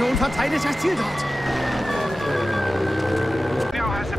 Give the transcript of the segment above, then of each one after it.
schon, verteidigt das Ziel dort. now has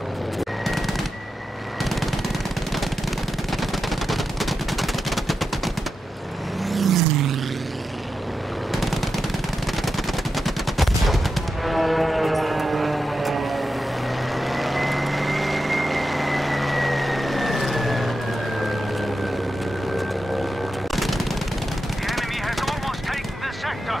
sector.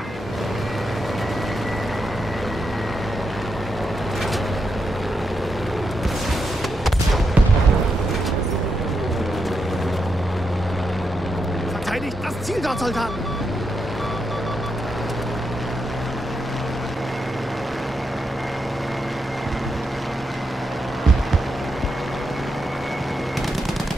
Verteidigt das Ziel dort, Soldaten.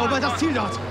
Erobert das. Ziel dort.